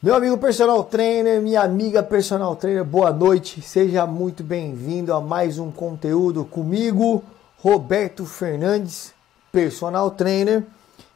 Meu amigo personal trainer, minha amiga personal trainer, boa noite. Seja muito bem-vindo a mais um conteúdo comigo, Roberto Fernandes, personal trainer.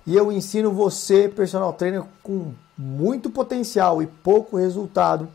E eu ensino você, personal trainer, com muito potencial e pouco resultado,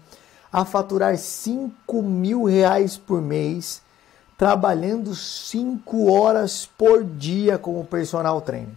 a faturar 5 mil reais por mês, trabalhando 5 horas por dia como personal trainer.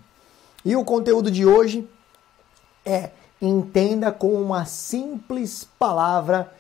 E o conteúdo de hoje é Entenda como uma simples palavra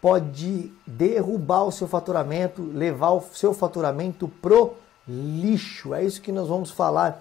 pode derrubar o seu faturamento, levar o seu faturamento pro lixo. É isso que nós vamos falar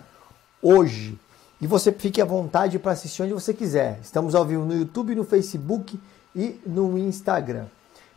hoje. E você fique à vontade para assistir onde você quiser. Estamos ao vivo no YouTube, no Facebook e no Instagram.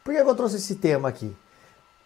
Por que eu trouxe esse tema aqui?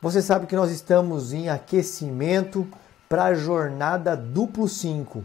Você sabe que nós estamos em aquecimento para a jornada duplo 5.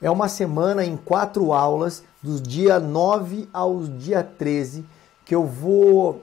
É uma semana em quatro aulas, dos dia 9 ao dia 13, que eu vou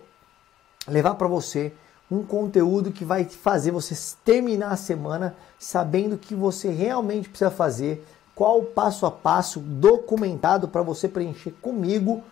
levar para você um conteúdo que vai fazer você terminar a semana sabendo o que você realmente precisa fazer, qual o passo a passo documentado para você preencher comigo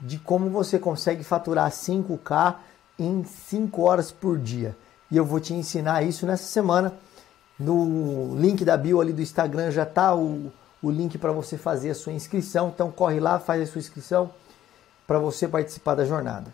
de como você consegue faturar 5K em 5 horas por dia. E eu vou te ensinar isso nessa semana. No link da bio ali do Instagram já está o, o link para você fazer a sua inscrição. Então corre lá, faz a sua inscrição para você participar da jornada.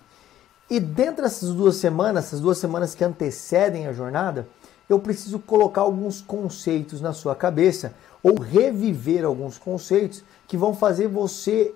E dentro dessas duas semanas, essas duas semanas que antecedem a jornada, eu preciso colocar alguns conceitos na sua cabeça ou reviver alguns conceitos que vão fazer você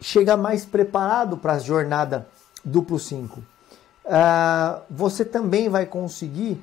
chegar mais preparado para a jornada duplo 5. Uh, ah, você também vai conseguir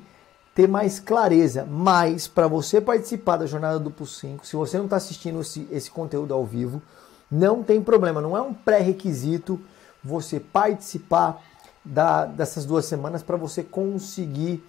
ter mais clareza. Mas para você participar da jornada duplo 5, se você não está assistindo esse, esse conteúdo ao vivo, não tem problema, não é um pré-requisito você participar da, dessas duas semanas para você conseguir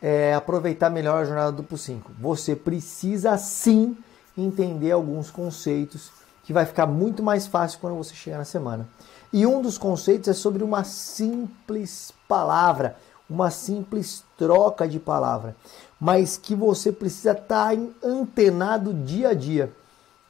é, aproveitar melhor a jornada duplo 5. Você precisa sim entender alguns conceitos que vai ficar muito mais fácil quando você chegar na semana. E um dos conceitos é sobre uma simples palavra uma simples troca de palavra, mas que você precisa estar antenado dia a dia.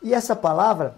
E essa palavra,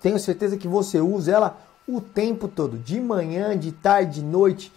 tenho certeza que você usa ela o tempo todo, de manhã, de tarde, de noite.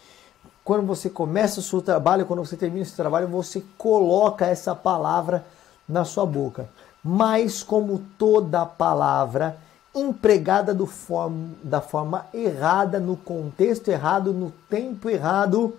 Quando você começa o seu trabalho, quando você termina o seu trabalho, você coloca essa palavra na sua boca. Mas como toda palavra empregada form, da forma errada, no contexto errado, no tempo errado,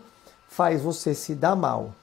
faz você se dar mal.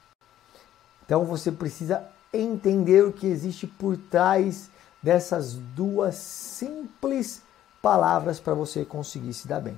Então você precisa entender o que existe por trás dessas duas simples palavras para você conseguir se dar bem.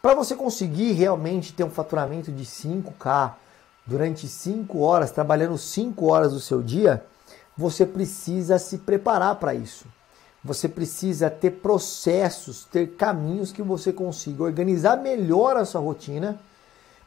Para você conseguir realmente ter um faturamento de 5K durante 5 horas, trabalhando 5 horas do seu dia, você precisa se preparar para isso. Você precisa ter processos, ter caminhos que você consiga organizar melhor a sua rotina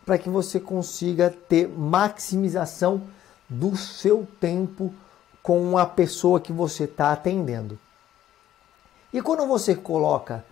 para que você consiga ter maximização do seu tempo com a pessoa que você está atendendo. E quando você coloca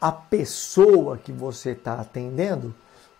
a pessoa que você está atendendo,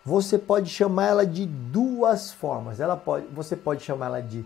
você pode chamar ela de duas formas. Ela pode, você pode chamar ela de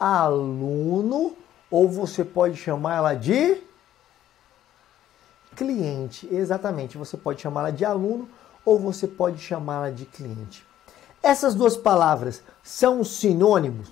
aluno ou você pode chamar ela de cliente. Exatamente, você pode chamá-la de aluno ou você pode chamá-la de cliente. Essas duas palavras são sinônimos?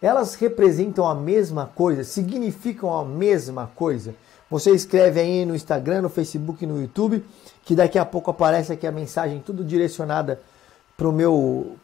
Elas representam a mesma coisa? Significam a mesma coisa? Você escreve aí no Instagram, no Facebook, no YouTube, que daqui a pouco aparece aqui a mensagem tudo direcionada para o meu,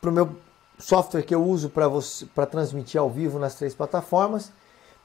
pro meu software que eu uso para transmitir ao vivo nas três plataformas.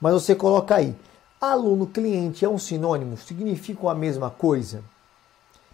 Mas você coloca aí, aluno cliente é um sinônimo? Significam a mesma coisa?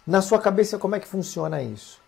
Na sua cabeça, como é que funciona isso?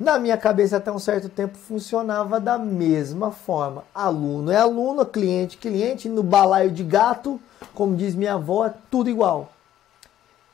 Na minha cabeça, até um certo tempo, funcionava da mesma forma. Aluno é aluno, cliente, cliente, no balaio de gato, como diz minha avó, é tudo igual.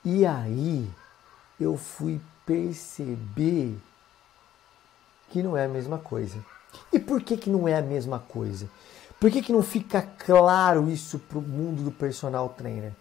E aí eu fui perceber que não é a mesma coisa. E por que, que não é a mesma coisa? Por que, que não fica claro isso para o mundo do personal trainer?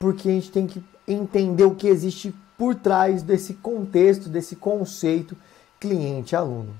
Porque a gente tem que entender o que existe por trás desse contexto, desse conceito cliente-aluno.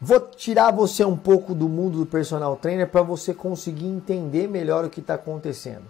Vou tirar você um pouco do mundo do personal trainer para você conseguir entender melhor o que está acontecendo.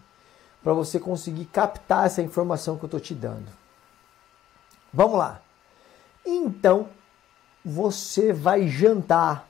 para você conseguir captar essa informação que eu estou te dando. Vamos lá. Então, você vai jantar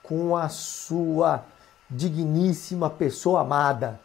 com a sua digníssima pessoa amada.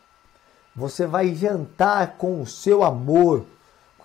Você vai jantar com o seu amor,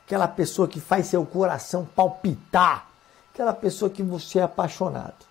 aquela pessoa que faz seu coração palpitar, aquela pessoa que você é apaixonado.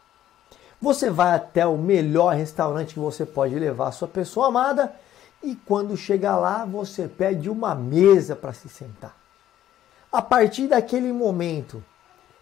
Você vai até o melhor restaurante que você pode levar a sua pessoa amada e quando chegar lá, você pede uma mesa para se sentar. A partir daquele momento,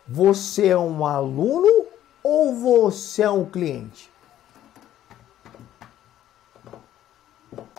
você é um aluno ou você é um cliente?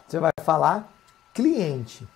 Você vai falar cliente.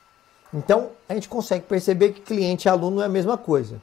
Então, a gente consegue perceber que cliente e aluno é a mesma coisa.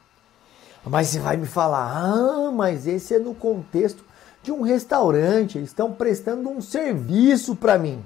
Mas você vai me falar, ah, mas esse é no contexto de um restaurante, eles estão prestando um serviço para mim.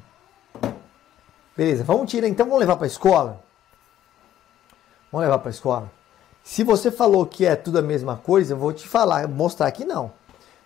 Beleza, vamos tirar então, vamos levar para a escola? Vamos levar para a escola. Se você falou que é tudo a mesma coisa, eu vou te falar, mostrar que não.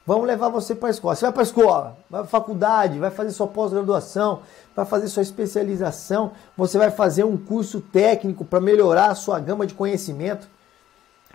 Vamos levar você para a escola. Você vai para a escola, vai para faculdade, vai fazer sua pós-graduação, vai fazer sua especialização, você vai fazer um curso técnico para melhorar a sua gama de conhecimento.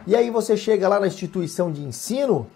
E aí você chega lá na instituição de ensino,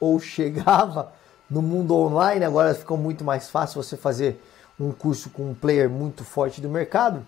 ou chegava no mundo online, agora ficou muito mais fácil você fazer um curso com um player muito forte do mercado.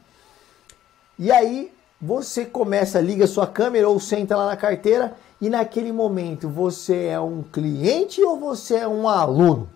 E aí você começa, liga sua câmera ou senta lá na carteira e naquele momento você é um cliente ou você é um aluno?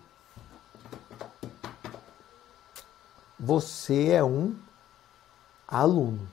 Você é um aluno.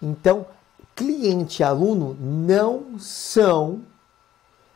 Então, cliente e aluno não são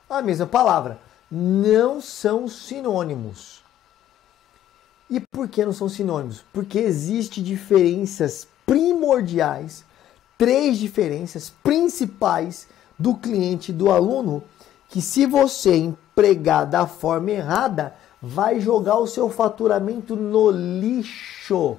a mesma palavra, não são sinônimos. E por que não são sinônimos? Porque existem diferenças primordiais três diferenças principais do cliente e do aluno que se você empregar da forma errada, vai jogar o seu faturamento no lixo.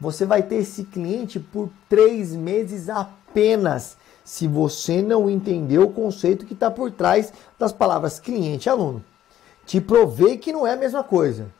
Você vai ter esse cliente por três meses apenas, se você não entender o conceito que está por trás das palavras cliente e aluno. Te provei que não é a mesma coisa.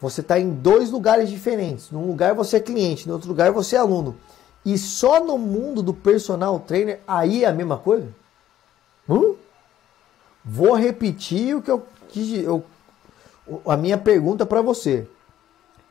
Você está em dois lugares diferentes. Num lugar você é cliente, no outro lugar você é aluno. E só no mundo do personal trainer aí é a mesma coisa? Hum? Vou repetir o que eu quis, eu, a minha pergunta para você.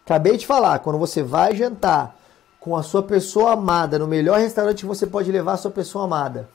Acabei de falar, quando você vai jantar com a sua pessoa amada no melhor restaurante que você pode levar a sua pessoa amada,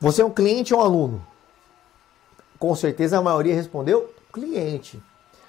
você é um cliente ou um aluno? Com certeza a maioria respondeu cliente.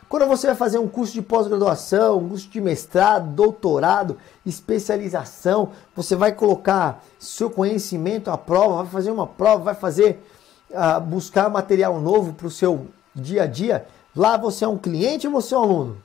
Quando você vai fazer um curso de pós-graduação, um curso de mestrado, doutorado, especialização, você vai colocar seu conhecimento à prova, vai fazer uma prova, vai fazer uh, buscar material novo para o seu dia a dia. Lá você é um cliente ou você é um aluno?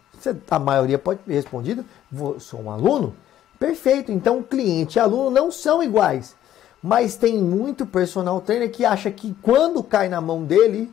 A maioria pode ter respondido, sou um aluno. Perfeito, então cliente e aluno não são iguais. Mas tem muito personal trainer que acha que quando cai na mão dele,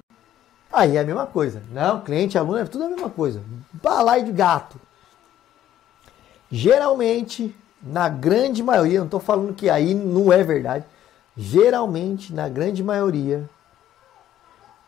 Aí é a mesma coisa. Não, cliente, aluno, é tudo a mesma coisa. Balaio de gato. Geralmente, na grande maioria, não estou falando que aí não é verdade. Geralmente, na grande maioria,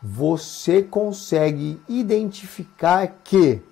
você consegue identificar que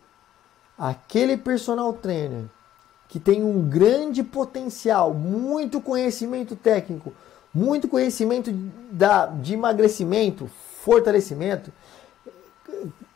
aquele personal trainer que tem um grande potencial, muito conhecimento técnico, muito conhecimento da, de emagrecimento, fortalecimento,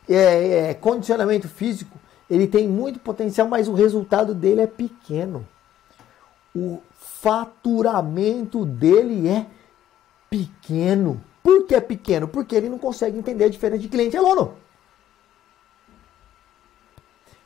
é, é, condicionamento físico, ele tem muito potencial, mas o resultado dele é pequeno. O faturamento dele é pequeno. Por que é pequeno? Porque ele não consegue entender a diferença de cliente e aluno.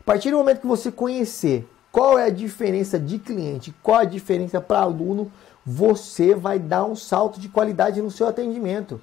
Partir do momento que você conhecer qual é a diferença de cliente, qual a diferença para aluno, você vai dar um salto de qualidade no seu atendimento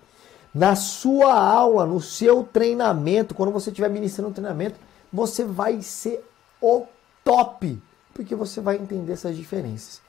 na sua aula, no seu treinamento, quando você estiver ministrando um treinamento, você vai ser o top, porque você vai entender essas diferenças.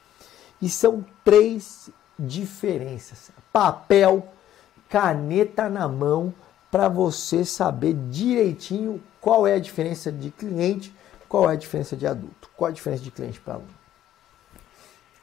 E são três diferenças: papel, caneta na mão, para você saber direitinho qual é a diferença de cliente, qual é a diferença de adulto, qual a diferença de cliente para aluno.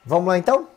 Vamos lá então?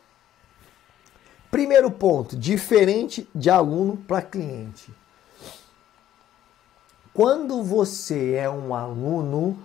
Primeiro ponto, diferente de aluno para cliente. Quando você é um aluno,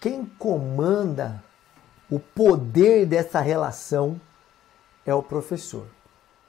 quem comanda O poder dessa relação é o professor.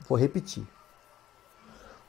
Vou repetir.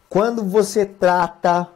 Quando você trata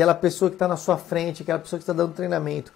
aquela pessoa que está na sua frente, aquela pessoa que está dando treinamento,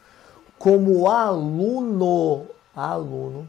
como aluno, aluno,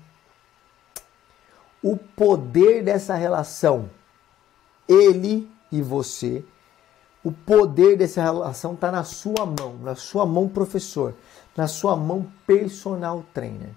o poder dessa relação, ele e você, o poder dessa relação está na sua mão, na sua mão professor, na sua mão personal trainer.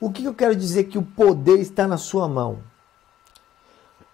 O que eu quero dizer que o poder está na sua mão?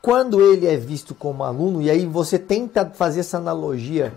Quando ele é visto como aluno, e aí você tenta fazer essa analogia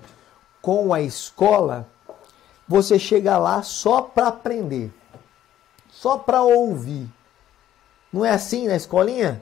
com a escola, você chega lá só para aprender, só para ouvir. Não é assim na escolinha?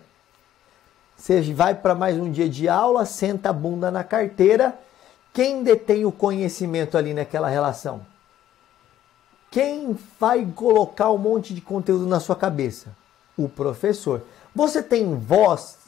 Você vai para mais um dia de aula, senta a bunda na carteira. Quem detém o conhecimento ali naquela relação? Quem vai colocar um monte de conteúdo na sua cabeça? O professor. Você tem voz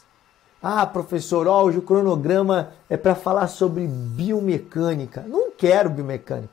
ah, professor, hoje o cronograma é para falar sobre biomecânica. Não quero biomecânica.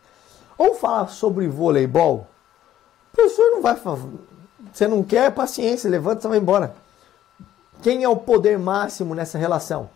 Ou falar sobre voleibol. Professor não vai falar. Você não quer, paciência, levanta e vai embora. Quem é o poder máximo nessa relação?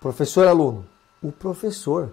Professor-aluno. O professor.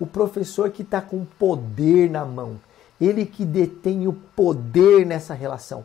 O professor que está com poder na mão. Ele que detém o poder nessa relação.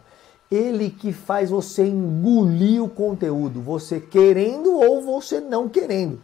Ele que faz você engolir o conteúdo, você querendo ou você não querendo.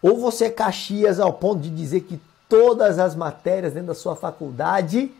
Ou você é Caxias ao ponto de dizer que todas as matérias dentro da sua faculdade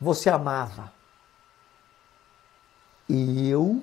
você amava. Eu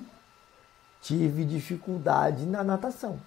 tive dificuldade na natação.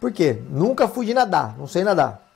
Por quê? Nunca fui de nadar, não sei nadar.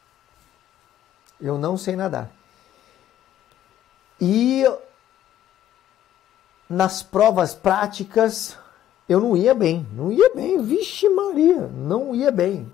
Eu não sei nadar. E nas provas práticas eu não ia bem, não ia bem, vixe Maria, não ia bem.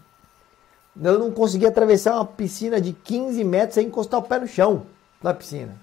Eu não conseguia atravessar uma piscina de 15 metros sem encostar o pé no chão da piscina.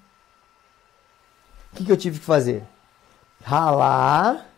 O que, que eu tive que fazer? Ralar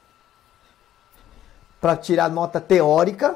para tirar nota teórica,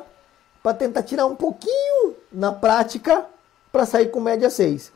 para tentar tirar um pouquinho na prática para sair com média 6.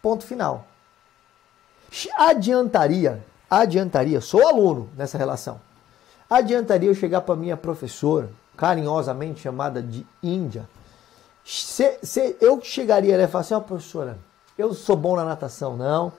Ponto final. Adiantaria, adiantaria, sou aluno nessa relação. Adiantaria eu chegar para minha professora, carinhosamente chamada de Índia. Se, se eu chegaria e falar assim, ó oh, professora, eu sou bom na natação, não.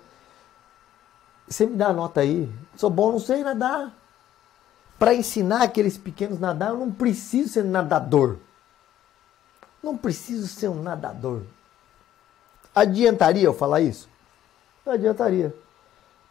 Você me dá a nota aí. Sou bom, não sei nadar. Para ensinar aqueles pequenos a nadar, eu não preciso ser nadador. Não preciso ser um nadador. Adiantaria eu falar isso? Não adiantaria.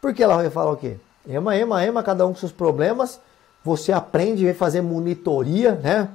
Porque ela vai falar o quê? Ema, ema, ema, cada um com seus problemas. Você aprende, vem fazer monitoria, né?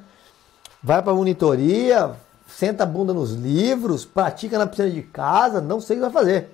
Vai para monitoria, senta a bunda nos livros, pratica na piscina de casa, não sei o que vai fazer.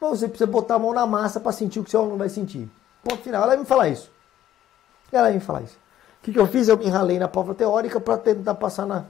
Mas você precisa botar a mão na massa para sentir o que seu aluno vai sentir. Ponto final. Ela vai me falar isso. Ela vai me falar isso. O que, que eu fiz? Eu me enralei na prova teórica para tentar passar na,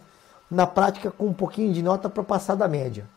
na prática com um pouquinho de nota para passar da média.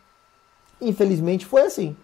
Infelizmente foi assim.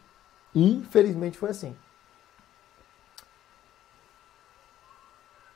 Infelizmente foi assim.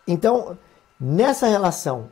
Então, nessa relação,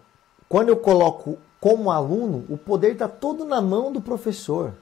quando eu coloco como aluno, o poder está todo na mão do professor.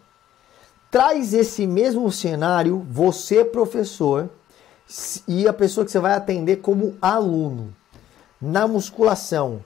Traz esse mesmo cenário, você, professor, e a pessoa que você vai atender como aluno. Na musculação,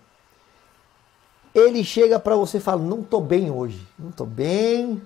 ele chega para você e fala: Não estou bem hoje, não estou bem,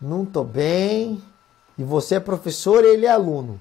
não estou bem. E você é professor ele é aluno.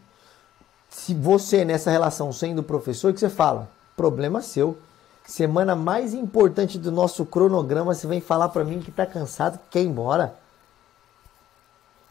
Se você, nessa relação, sendo professor, o que você fala? Problema seu. Semana mais importante do nosso cronograma, você vem falar para mim que está cansado, que quer ir embora.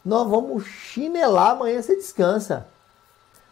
Nós vamos chinelar amanhã, você descansa.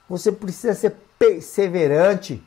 Você precisa ser perseverante.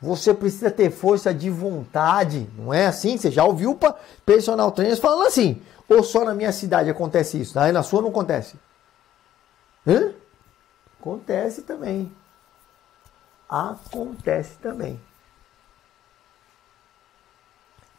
Você precisa ter força de vontade. Não é assim? Você já ouviu personal trainers falando assim. Ou só na minha cidade acontece isso? Aí na sua não acontece. Hã? Acontece também acontece também.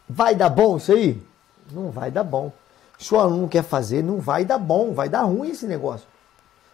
Vai dar bom isso aí? Não vai dar bom. Se o aluno quer fazer, não vai dar bom, vai dar ruim esse negócio.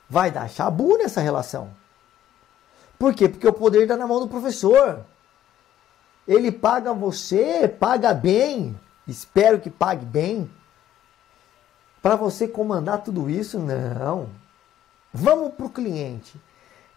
Vai dar chabu nessa relação. Por quê? Porque o poder está na mão do professor. Ele paga você, paga bem, espero que pague bem. Para você comandar tudo isso, não. Vamos para o cliente.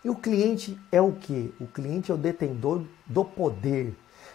E o cliente é o que? O cliente é o detentor do poder.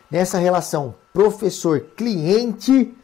Nessa relação professor-cliente,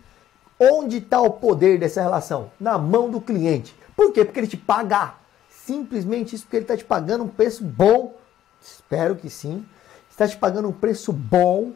onde está o poder dessa relação? Na mão do cliente. Por quê? Porque ele te paga. Simplesmente isso, porque ele está te pagando um preço bom. Espero que sim. Está te pagando um preço bom,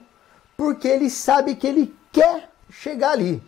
porque ele sabe que ele quer chegar ali.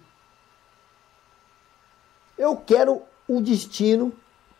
Eu quero o destino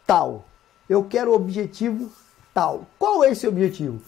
tal. Eu quero o objetivo tal. Qual é esse objetivo?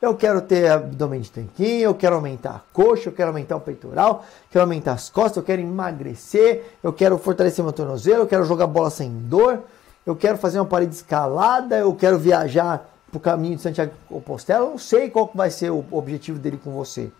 Eu quero ter abdômen de tanquinho, eu quero aumentar a coxa, eu quero aumentar o peitoral, quero aumentar as costas, eu quero emagrecer, eu quero fortalecer meu tornozelo, eu quero jogar bola sem dor, eu quero fazer uma parede escalada, eu quero viajar para o caminho de Santiago de Compostela. Eu não sei qual vai ser o objetivo dele com você,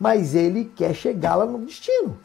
mas ele quer chegar lá no destino.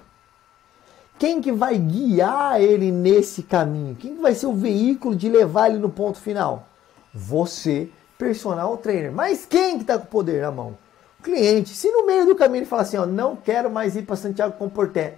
Quem que vai guiar ele nesse caminho? Quem que vai ser o veículo de levar ele no ponto final? Você, personal trainer. Mas quem que está com o poder na mão? O cliente. Se no meio do caminho ele fala assim, ó, não quero mais ir para Santiago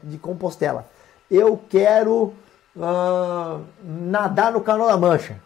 de Compostela, eu quero uh, nadar no Canal da Mancha.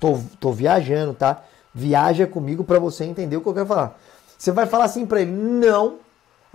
Tô, tô viajando, tá? Viaja comigo para você entender o que eu quero falar. Você vai falar assim para ele, não,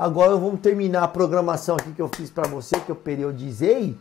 Agora vamos terminar a programação aqui que eu fiz para você, que eu periodizei,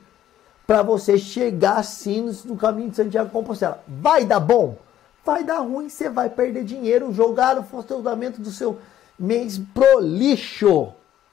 para você chegar assim no caminho de Santiago Compostela. Vai dar bom? Vai dar ruim, você vai perder dinheiro, jogar o funcionamento do seu mês pro lixo.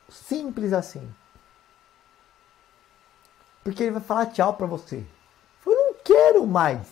Simples assim. Porque ele vai falar tchau para você. Eu não quero mais.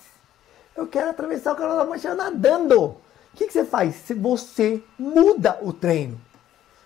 Eu quero atravessar o canal da Mancha nadando. O que, que você faz? Você muda o treino.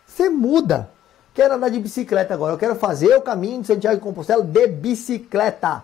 Você muda. Quero andar de bicicleta agora. Eu quero fazer o caminho de Santiago de Compostela de bicicleta.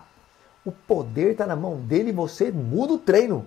O poder está na mão dele e você muda o treino.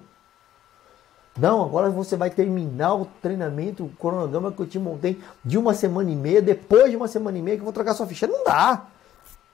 Não, agora você vai terminar o treinamento, o cronograma que eu te montei de uma semana e meia, depois de uma semana e meia que eu vou trocar sua ficha. Não dá.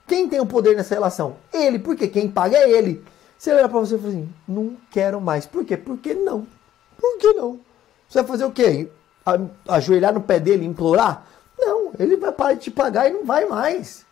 Quem tem o poder nessa relação? Ele, porque quem paga é ele. Você olha para você e fala assim, não quero mais. Por quê? Porque não. Por que não? Você vai fazer o quê? Ajoelhar no pé dele e implorar? Não, ele vai parar de te pagar e não vai mais.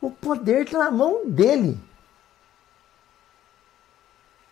O poder está na mão dele.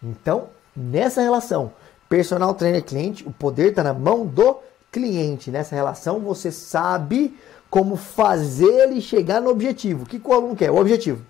Então, nessa relação, personal trainer cliente, o poder está na mão do cliente. Nessa relação, você sabe como fazer ele chegar no objetivo. O que o aluno quer? O objetivo.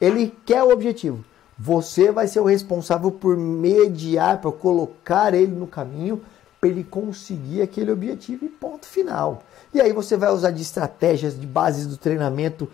Ele quer o objetivo. Você vai ser o responsável por mediar, por colocar ele no caminho para ele conseguir aquele objetivo e ponto final. E aí você vai usar de estratégias, de bases do treinamento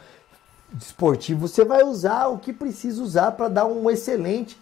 esportivo, você vai usar o que precisa usar para dar um excelente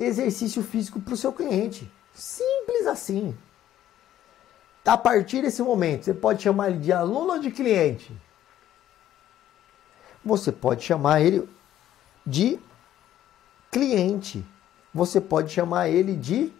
exercício físico para o seu cliente. Simples assim. A partir desse momento, você pode chamar ele de aluno ou de cliente? Você pode chamar ele de cliente. Você pode chamar ele de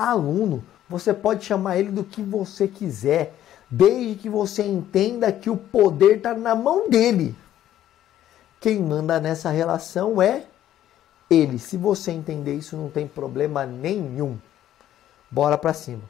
aluno. Você pode chamar ele do que você quiser, desde que você entenda que o poder está na mão dele. Quem manda nessa relação é ele. Se você entender isso, não tem problema nenhum. Bora para cima.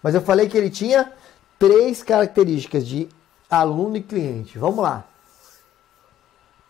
Mas eu falei que ele tinha três características de aluno e cliente. Vamos lá.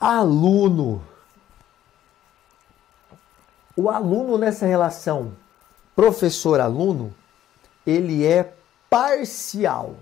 Aluno. O aluno nessa relação professor-aluno, ele é parcial.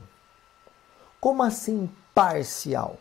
Como assim parcial?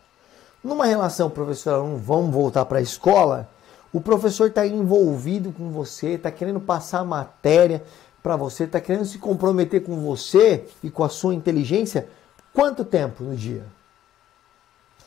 Numa relação professor-aluno, vamos voltar para a escola, o professor está envolvido com você, está querendo passar a matéria para você, está querendo se comprometer com você e com a sua inteligência. Quanto tempo no dia?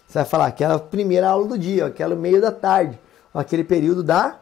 Você vai falar aquela primeira aula do dia, aquele meio da tarde, aquele período da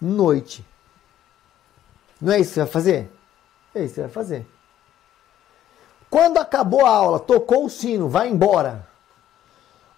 noite. Não é isso que você vai fazer? É isso que você vai fazer. Quando acabou a aula, tocou o sino, vai embora.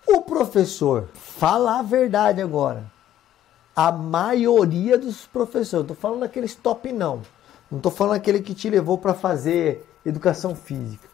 O professor, fala a verdade agora. A maioria dos professores, estou falando daqueles top não. Não estou falando aquele que te levou para fazer educação física.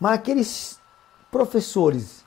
Mas aqueles professores,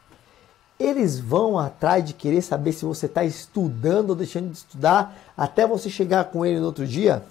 eles vão atrás de querer saber se você está estudando ou deixando de estudar até você chegar com ele no outro dia?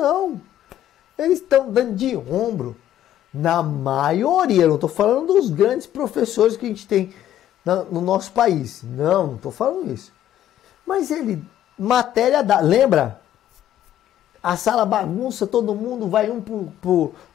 Não. Eles estão dando de ombro. Na maioria, não estou falando dos grandes professores que a gente tem no nosso país. Não, não estou falando isso. Mas ele, matéria da. Lembra? A sala bagunça, todo mundo vai um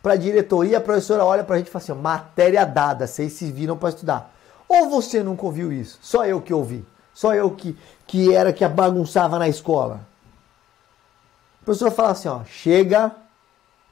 para a diretoria, a professora olha para a gente e fala assim: matéria dada, vocês se viram para estudar. Ou você nunca ouviu isso? Só eu que ouvi. Só eu que, que era que bagunçava na escola. A professora fala assim: ó, chega,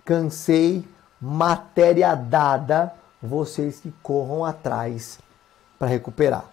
cansei, matéria dada, vocês que corram atrás para recuperar.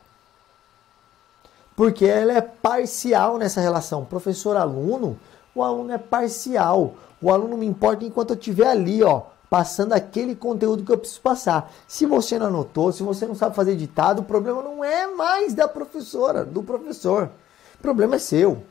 Porque ela é parcial nessa relação. Professor-aluno, o aluno é parcial. O aluno me importa enquanto eu estiver ali, ó, passando aquele conteúdo que eu preciso passar. Se você não anotou, se você não sabe fazer ditado, o problema não é mais da professora, do professor. O problema é seu.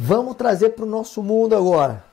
Vamos trazer para o nosso mundo agora.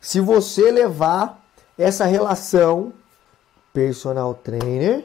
Se você levar essa relação personal trainer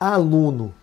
aluno,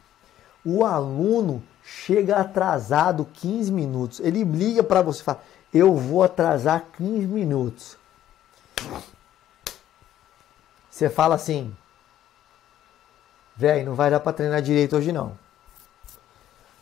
o aluno chega atrasado 15 minutos. Ele liga para você e fala: "Eu vou atrasar 15 minutos". Você fala assim: "Velho, não vai dar para treinar direito hoje não.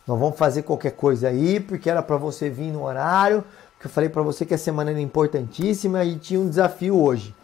Nós vamos fazer qualquer coisa aí, porque era para você vir no horário, que eu falei para você que a semana era importantíssima e tinha um desafio hoje.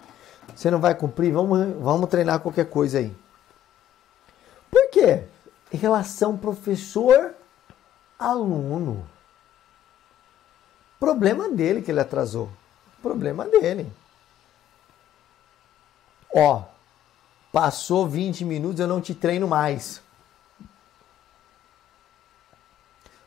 Você não vai cumprir, vamos, vamos treinar qualquer coisa aí. Por quê? Relação professor-aluno. Problema dele que ele atrasou. Problema dele. Ó, passou 20 minutos, eu não te treino mais.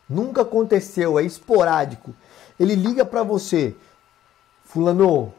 Nunca aconteceu, é esporádico. Ele liga para você, fulano,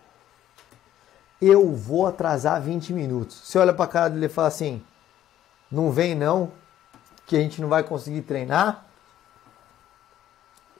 eu vou atrasar 20 minutos. Você olha para a cara dele e fala assim, não vem não, que a gente não vai conseguir treinar.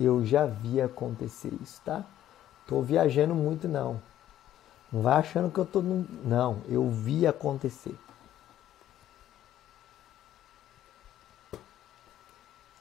Eu já vi acontecer isso, tá? Tô viajando muito não. Não vai achando que eu tô no... não, eu vi acontecer.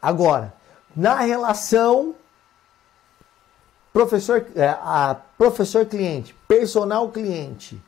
Agora, na relação Professor, é, a professor cliente, personal cliente.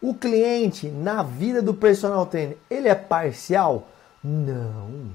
O cliente na vida do personal trainer, ele é parcial? Não.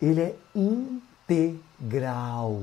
Ele é integral.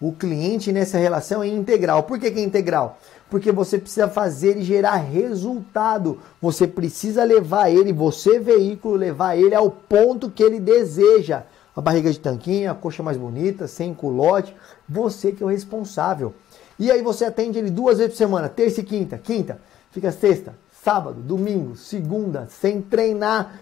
O cliente nessa relação é integral. Por que, que é integral? Porque você precisa fazer e gerar resultado. Você precisa levar ele, você veículo, levar ele ao ponto que ele deseja a barriga de tanquinho, a coxa mais bonita, sem culote, você que é o responsável. E aí você atende ele duas vezes por semana, terça e quinta, quinta, fica sexta, sábado, domingo, segunda, sem treinar,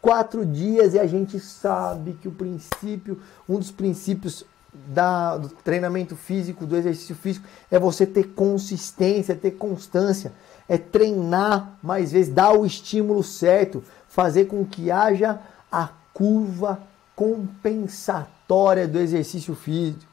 quatro dias e a gente sabe que o princípio, um dos princípios da, do treinamento físico, do exercício físico, é você ter consistência, ter constância, é treinar mais vezes, dar o estímulo certo, fazer com que haja a curva compensatória do exercício físico.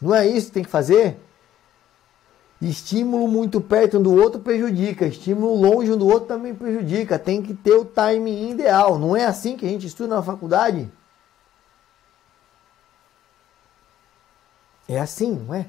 Não é isso que tem que fazer? Estímulo muito perto um do outro prejudica, estímulo longe um do outro também prejudica. Tem que ter o timing ideal. Não é assim que a gente estuda na faculdade? É assim, não é?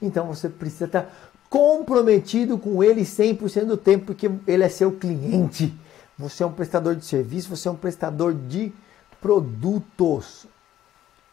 Então você precisa estar comprometido com ele 100% do tempo, porque ele é seu cliente. Você é um prestador de serviço, você é um prestador de produtos.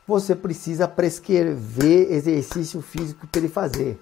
Você precisa prescrever exercício físico para ele fazer.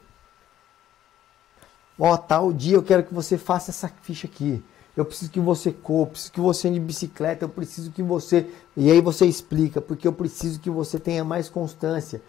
Ó, tal dia eu quero que você faça essa ficha aqui. Eu preciso que você corra, preciso que você ande de bicicleta, eu preciso que você. E aí você explica, porque eu preciso que você tenha mais constância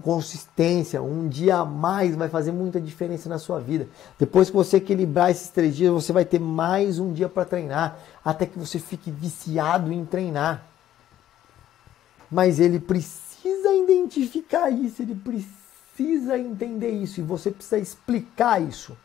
consistência, um dia a mais vai fazer muita diferença na sua vida. Depois que você equilibrar esses três dias, você vai ter mais um dia para treinar, até que você fique viciado em treinar. Mas ele precisa identificar isso, ele precisa entender isso e você precisa explicar isso.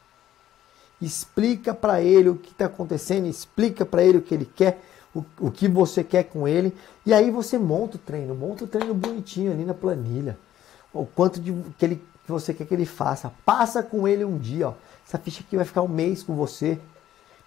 Explica para ele o que está acontecendo, explica para ele o que ele quer, o, o que você quer com ele, e aí você monta o treino, monta o treino bonitinho ali na planilha o quanto de, que, ele, que você quer que ele faça. Passa com ele um dia, ó. Essa ficha aqui vai ficar um mês com você.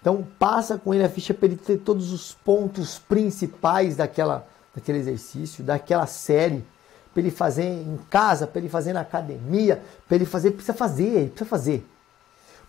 Então passa com ele a ficha para ele ter todos os pontos principais daquela, daquele exercício, daquela série, para ele fazer em casa, para ele fazer na academia, para ele fazer, precisa fazer, precisa fazer.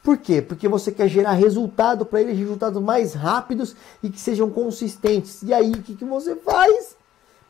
Por quê? Porque você quer gerar resultado para ele, resultados mais rápidos e que sejam consistentes. E aí, o que, que você faz?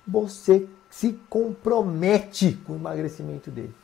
Você se compromete com o emagrecimento dele.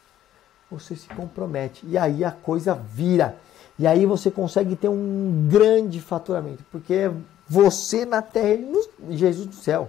Você se compromete. E aí a coisa vira. E aí você consegue ter um grande faturamento. Porque é você na terra, ele Jesus do céu.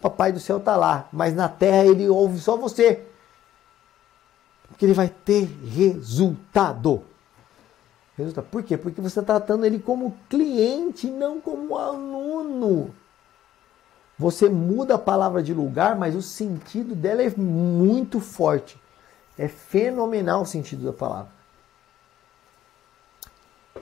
Papai do céu está lá. Mas na terra ele ouve só você. Porque ele vai ter resultado. resultado. Por quê? Porque você está tratando ele como cliente, não como aluno. Você muda a palavra de lugar, mas o sentido dela é muito forte. É fenomenal o sentido da palavra.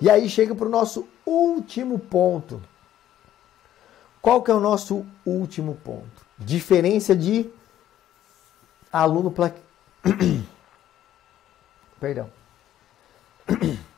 E aí chega para o nosso último ponto. Qual que é o nosso último ponto? Diferença de aluno para Perdão.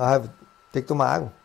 Ah, tem que tomar água.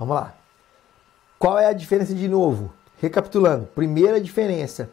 Vamos lá. Qual é a diferença de novo? Recapitulando. Primeira diferença: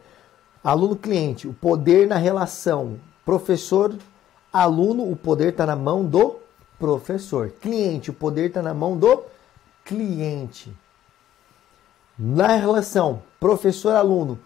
aluno-cliente, o poder na relação professor-aluno, o poder está na mão do professor. Cliente, o poder está na mão do cliente. Na relação professor-aluno,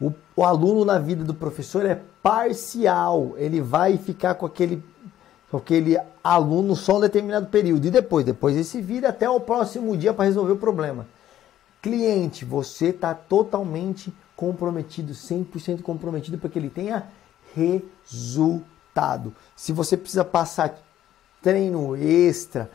o, o, aluno na vida do professor é parcial. Ele vai ficar com aquele aquele aluno só um determinado período e depois, depois ele se vira até o próximo dia para resolver o problema. Cliente, você está totalmente comprometido, 100% comprometido para que ele tenha resultado. Se você precisa passar treino extra,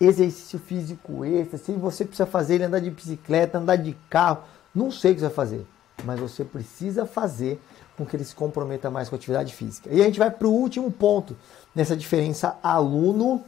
exercício físico extra, se você precisa fazer ele andar de bicicleta, andar de carro, não sei o que você vai fazer, mas você precisa fazer com que ele se comprometa mais com a atividade física. E a gente vai para o último ponto nessa diferença aluno-cliente.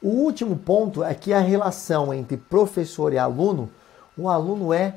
O último ponto é que a relação entre professor e aluno, o aluno é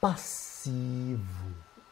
passivo.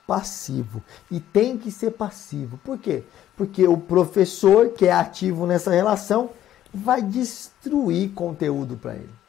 Passivo. E tem que ser passivo. Por quê? Porque o professor, que é ativo nessa relação, vai destruir conteúdo para ele.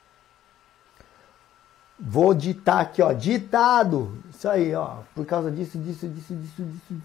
Vou ditar aqui, ó, ditado. Isso aí, ó, por causa disso, disso, disso, disso, disso.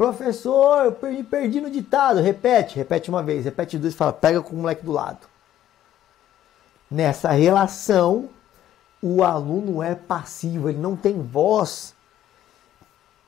Professor, eu perdi, perdi no ditado. Repete, repete uma vez, repete duas, fala, pega com o moleque do lado. Nessa relação, o aluno é passivo, ele não tem voz.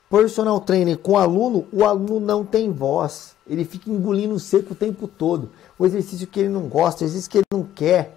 Personal trainer com aluno, o aluno não tem voz. Ele fica engolindo seco o tempo todo. O exercício que ele não gosta, o exercício que ele não quer.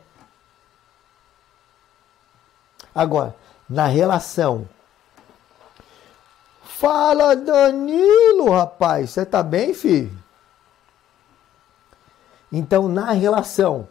Agora, na relação. Fala, Danilo, rapaz. Você tá bem, filho? Então, na relação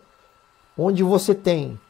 onde você tem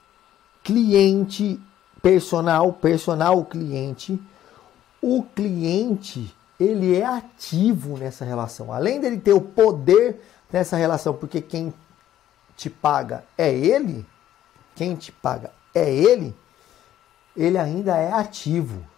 cliente personal, personal cliente, o cliente ele é ativo nessa relação. Além dele ter o poder nessa relação, porque quem te paga é ele, quem te paga é ele, ele ainda é ativo.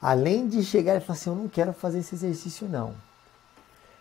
Além de chegar e falar assim, eu não quero fazer esse exercício não.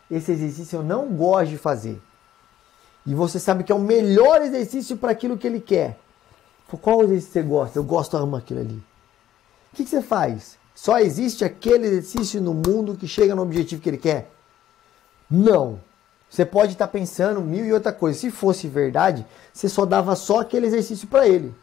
Esse exercício eu não gosto de fazer. E você sabe que é o melhor exercício para aquilo que ele quer. Qual exercício você gosta? Eu gosto, eu amo aquilo ali. O que, que você faz? Só existe aquele exercício no mundo que chega no objetivo que ele quer? Não. Você pode estar pensando mil e outra coisa. Se fosse verdade, você só dava só aquele exercício para ele.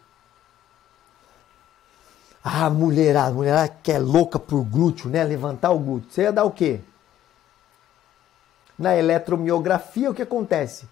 Ah, mulherada, mulherada que é louca por glúteo, né? Levantar o glúteo. Você ia dar o quê? Na eletromiografia, o que acontece?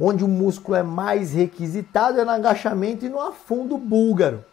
Onde o músculo é mais requisitado é no agachamento e no afundo búlgaro.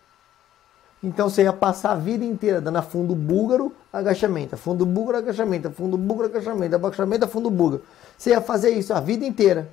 Então você ia passar a vida inteira dando afundo búlgaro, agachamento, afundo búlgaro, agachamento, afundo búlgaro, agachamento, agachamento, afundo búlgaro. Você ia fazer isso a vida inteira.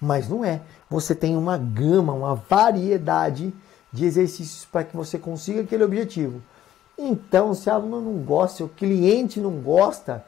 Mas não é. Você tem uma gama, uma variedade de exercícios para que você consiga aquele objetivo. Então, se o aluno não gosta, se o cliente não gosta,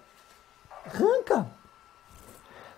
arranca.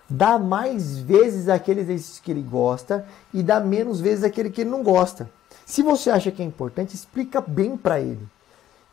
Dá mais vezes aquele exercício que ele gosta e dá menos vezes aquele que ele não gosta. Se você acha que é importante, explica bem para ele.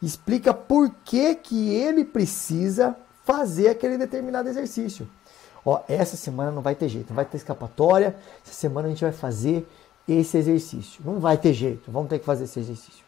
Explica por que, que ele precisa fazer aquele determinado exercício. Ó, essa semana não vai ter jeito, não vai ter escapatória. Essa semana a gente vai fazer esse exercício. Não vai ter jeito, vamos ter que fazer esse exercício.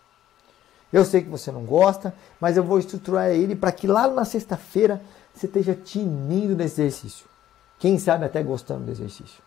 Eu sei que você não gosta, mas eu vou estruturar ele para que lá na sexta-feira você esteja tinindo nesse exercício. Quem sabe até gostando do exercício.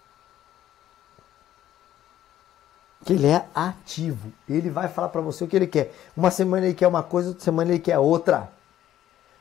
Que ele é ativo. Ele vai falar para você o que ele quer. Uma semana ele quer uma coisa, outra semana ele quer outra.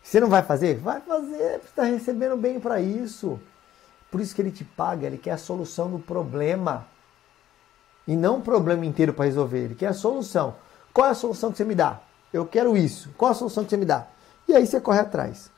Você não vai fazer? Vai fazer. Você está recebendo bem para isso. Por isso que ele te paga. Ele quer a solução do problema. E não o problema inteiro para resolver. Ele quer a solução. Qual é a solução que você me dá? Eu quero isso. Qual a solução que você me dá? E aí você corre atrás.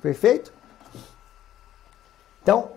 Perfeito? Então,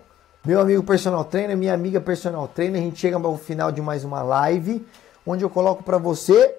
meu amigo personal trainer, minha amiga personal trainer, a gente chega ao final de mais uma live, onde eu coloco para você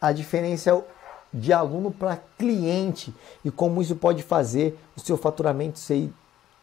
a diferença de aluno para cliente e como isso pode fazer o seu faturamento ser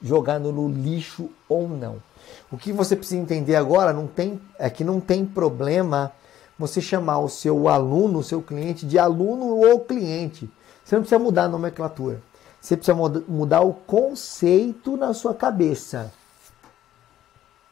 jogado no lixo ou não. O que você precisa entender agora não tem, é que não tem problema você chamar o seu aluno, o seu cliente, de aluno ou cliente. Você não precisa mudar a nomenclatura. Você precisa mudar o conceito na sua cabeça.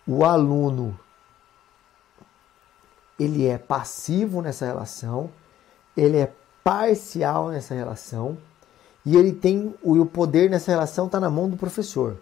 O aluno ele é passivo nessa relação, ele é parcial nessa relação e ele tem o poder nessa relação está na mão do professor.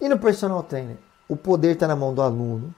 E no personal trainer, o poder está na mão do aluno,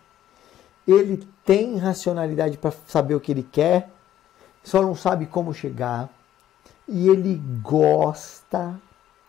ele tem racionalidade para saber o que ele quer, só não sabe como chegar. E ele gosta,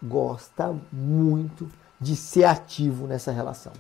gosta muito de ser ativo nessa relação.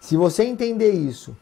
Se você entender isso,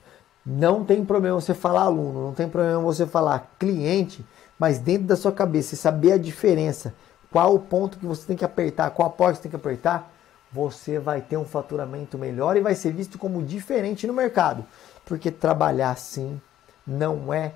não tem problema você falar aluno, não tem problema você falar cliente, mas dentro da sua cabeça, saber a diferença, qual o ponto que você tem que apertar, qual a porta que você tem que apertar, você vai ter um faturamento melhor e vai ser visto como diferente no mercado porque trabalhar assim não é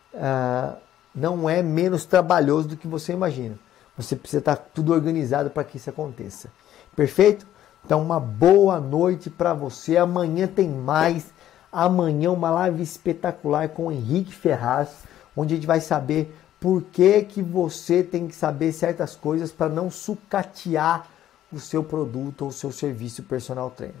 uh, não é menos trabalhoso do que você imagina. Você precisa estar tudo organizado para que isso aconteça. Perfeito? Então, uma boa noite para você. Amanhã tem mais. Amanhã uma live espetacular com o Henrique Ferraz, onde a gente vai saber por que, que você tem que saber certas coisas para não sucatear o seu produto ou o seu serviço personal trainer.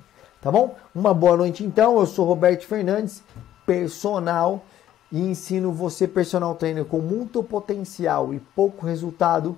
Tá bom? Uma boa noite então. Eu sou Roberto Fernandes, personal e ensino você, personal trainer com muito potencial e pouco resultado,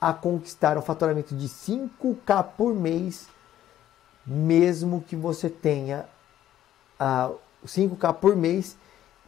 a conquistar um faturamento de 5k por mês, mesmo que você tenha uh, 5k por mês,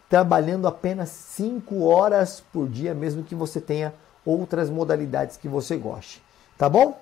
trabalhando apenas 5 horas por dia, mesmo que você tenha outras modalidades que você goste. Tá bom?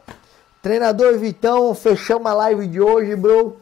Treinador Vitão, fechamos a live de hoje, bro.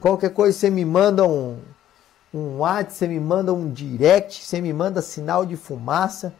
Qualquer coisa você me manda um, um WhatsApp, você me manda um direct, você me manda sinal de fumaça,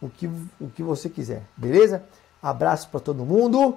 o que, o que você quiser, beleza? Abraço para todo mundo.